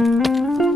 Música